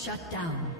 Shut down.